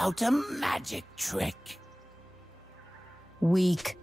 out a magic trick. Weak.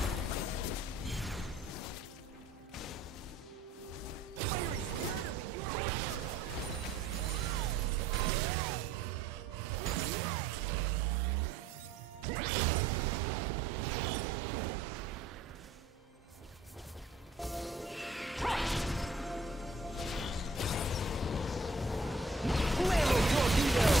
Fuego torpedo!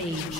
Rampage.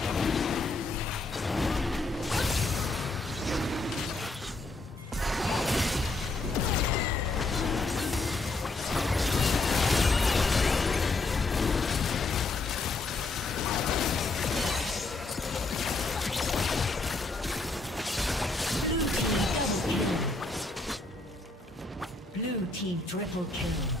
Triple kill.